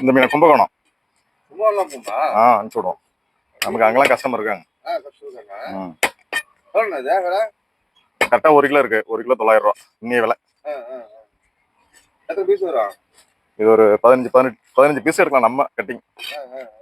இந்த மீன் கும்பகோணம். ஆ அனுப்பிச்சி விடுவோம். நமக்கு அங்கெல்லாம் கஸ்டமர் இருக்காங்க. கரெக்டாக ஒரு கிலோ இருக்கு. ஒரு கிலோ தொள்ளாயிரம் ரூபா. இன்னைய விலை. இது ஒரு பதினஞ்சு பதினெட்டு பதினஞ்சு பீஸ் எடுக்கலாம் நம்ம கட்டிங்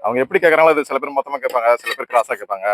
அவங்க எப்படி கேட்கறாங்களோ அது சில பேர் மொத்தமா கேட்பாங்க. சில பேர் கிராஸா கேட்பாங்க.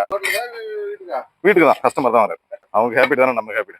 வீட்டுக்கா? தான். கஸ்டமர் தான் வராரு அவங்க ஹேப்பி தானே நம்ம ஹேப்பி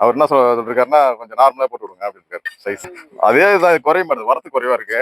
அவர் என்ன சொல்ல சொல்லிருக்காருன்னா கொஞ்சம் நார்மலா போட்டு விடுங்க அப்படின்னு சைஸ் அதே இதுதான் குறைய மாட்டேது வரத்து குறைவா இருக்கு.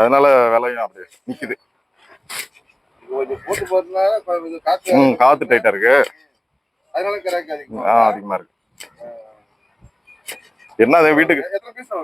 அதனால விலையும் அப்படியே நிக்குது. கொஞ்சம் போட்டு காத்து ம் காத்து டைட்டா இருக்கு. ஆ அதிகமா இருக்கு. என்ன அது வீட்டுக்கு? எத்தனை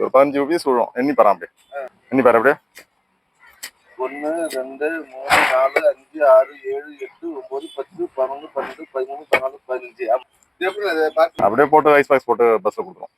ஒரு பதினஞ்சு பீஸ் விழும். எண்ணி பாரு அப்படியே. எண்ணி பாரு அப்படியே. ஒன்று ரெண்டு மூணு நாலு அஞ்சு ஆறு ஏழு எட்டு ஒன்பது பத்து பன்னெண்டு பன்னெண்டு பதிமூணு பதினாலு பதினஞ்சு. அப்படியே போட்டு ஐஸ் பாக்ஸ் போட்டு பஸ்ல கொடுத்துரும்.